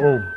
The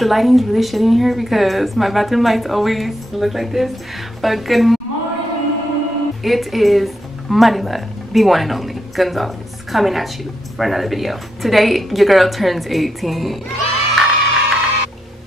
lighting is really shitty in here because my bathroom lights always look like this. But good morning. It is Mariela, the one and only Gonzalez, coming at you for another video. Today, your girl turns 18.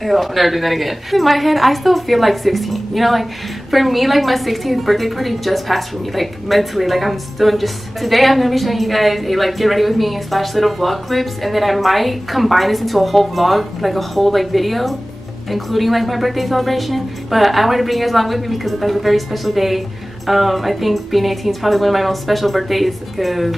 Ew, I'll never do that again. In my head, I still feel like 16. You know, like for me, like my 16th birthday party just passed for me. Like mentally, like I'm still just. Today, I'm gonna be showing you guys a like get ready with me slash little vlog clips, and then I might combine this into a whole vlog, like a whole like video, including like my birthday celebration. But I wanted to bring you guys along with me because it's a very special day. Um, I think being 18 is probably one of my most special birthdays because,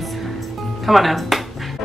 come on now.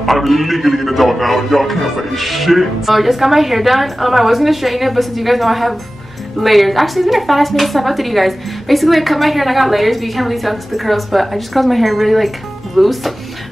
I'm legally an adult now. Y'all can't say shit. So I just got my hair done. Um, I was gonna straighten it, but since you guys know I have layers. Actually, it's been a fast minute since I've updated you guys. Basically, I cut my hair and I got layers, but you can't really tell because the curls. But I just curled my hair really like loose,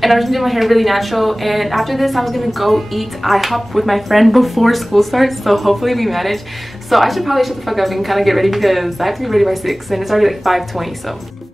and I was gonna do my hair really natural. And after this, I was gonna go eat IHOP with my friend before school starts. So hopefully we manage. So I should probably shut the fuck up and kind of get ready because I have to be ready by six, and it's already like 5:20. So.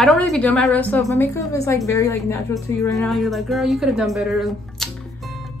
I don't really be doing my real stuff. My makeup is like very like natural to you right now. You're like, girl, you could have done better.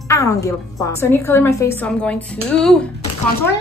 I don't give a fuck. So I need to color my face, so I'm going to contour.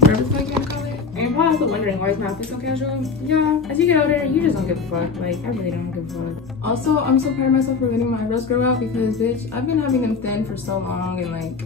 Nervous like color. And you're probably also wondering why is my outfit so casual. Yeah, as you get older, you just don't give a fuck. Like, I really don't give a fuck. Also, I'm so proud of myself for letting my eyebrows grow out because, bitch, I've been having them thin for so long and like,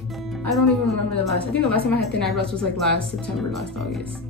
I don't even remember the last. I think the last time I had thin eyebrows was like last September, last August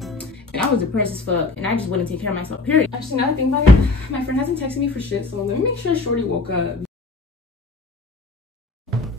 and I was depressed as fuck, and I just wouldn't take care of myself, period. Actually, now that I think about it, my friend hasn't texted me for shit, so let me make sure Shorty woke up.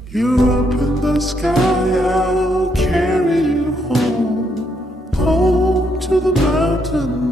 You're up in the sky, I'll carry you home, home to the mountain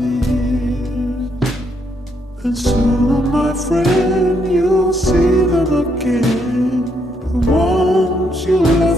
And soon, my friend, you'll see them again, the ones you left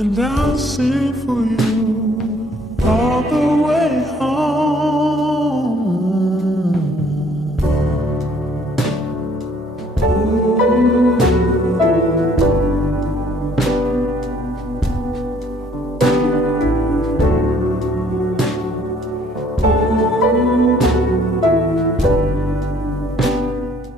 And I'll sing for you all the way home.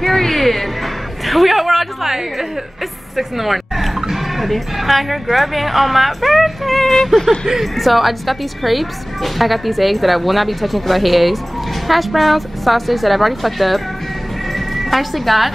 Period. We are, we're all just like, it's six in the morning. Out here grubbing on my birthday. so I just got these crepes. I got these eggs that I will not be touching because I hate eggs. Hash browns, sausage that I've already fucked up. I actually got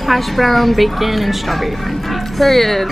hash brown, bacon, and strawberry pancakes. Period.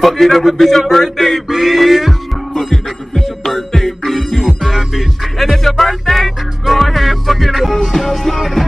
Fuck it up if it's your birthday, bitch. Fuck it up if it's your birthday, bitch. You a bad bitch. And it's your birthday? Go ahead, fuck it I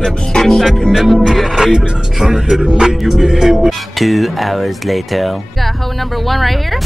can never switch, I can never be a hater. Tryna hit a lick, you get hit with. Two hours later. We got hoe number one right here.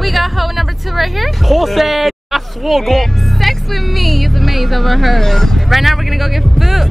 We got hoe number two right here. Jose, I swore, go. Sex with me is amazing overheard. Right now we're gonna go get food.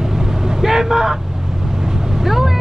Do it.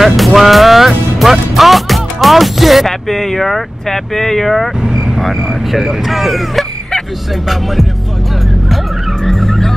What? What? What? Oh! Oh shit! Tap in your, tap in your. I know, I killed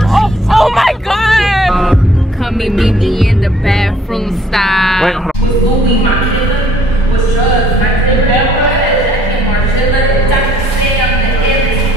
Oh, oh my god. Come and meet me in the bathroom style. Wait, hold on. Was moving my killer, was drugs, my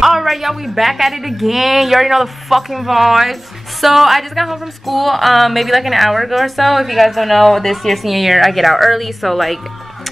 Alright y'all, we back at it again. You already know the fucking vibes. So I just got home from school, um, maybe like an hour ago or so. If you guys don't know, this year, senior year, I get out early. So like,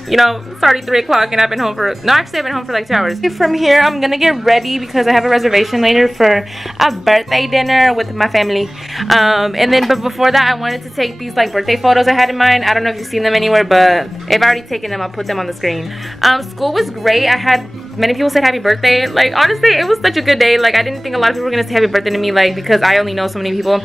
you know, it's already 3 o'clock and I've been home for, no, actually I've been home for like 2 hours. From here, I'm gonna get ready because I have a reservation later for a birthday dinner with my family. Um, and then, but before that, I wanted to take these like birthday photos I had in mind. I don't know if you've seen them anywhere, but if I've already taken them, I'll put them on the screen. Um, school was great. I had, many people said happy birthday. Like, honestly, it was such a good day. Like, I didn't think a lot of people were gonna say happy birthday to me, like, because I only know so many people.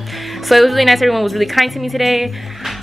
So it was really nice. Everyone was really kind to me today.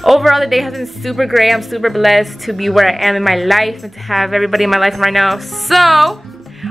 Overall, the day has been super great. I'm super blessed to be where I am in my life and to have everybody in my life right now. So,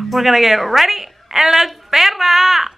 we're gonna get ready and look perra.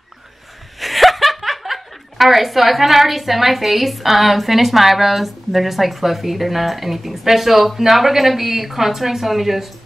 All right, so I kind of already set my face, um, finished my eyebrows. They're just like fluffy. They're not anything special. Now we're gonna be contouring, so let me just,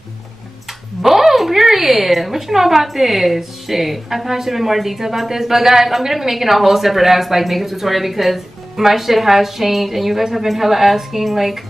boom, period. What you know about this? Shit, I probably should have been more detailed about this. But guys, I'm gonna be making a whole separate ass like makeup tutorial because my shit has changed and you guys have been hella asking like,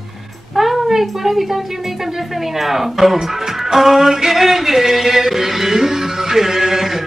oh, like what have you done to your makeup differently now? Oh, oh yeah, yeah, yeah, yeah,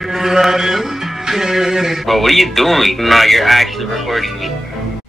yeah. Bro, what are you doing? No, you're actually recording me.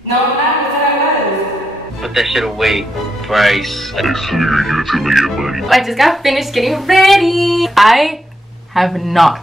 No, I'm not. I said I was. Put that shit away, Bryce. I swear you're gonna tell me your money. I just got finished getting ready. I have not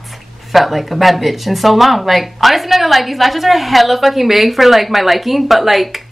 felt like a bad bitch in so long. Like, honestly, I'm not gonna lie, these lashes are hella fucking big for like my liking, but like,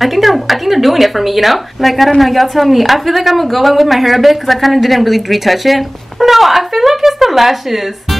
I think they're I think they're doing it for me, you know? Like, I don't know, y'all tell me. I feel like I'm gonna go in with my hair a bit because I kind of didn't really retouch it. No, I feel like it's the lashes.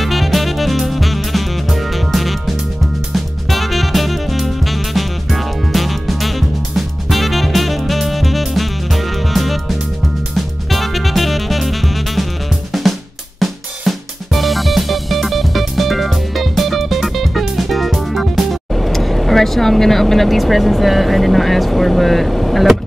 Alright, y'all, I'm gonna open up these presents that I did not ask for, but I love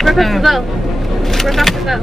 We're ah, about um, to go. We're about to go.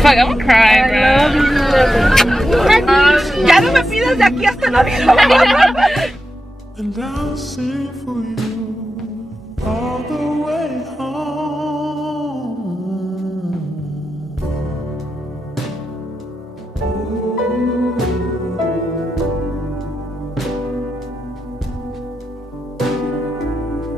Fuck, I'm gonna cry, bro. And I'll sing for you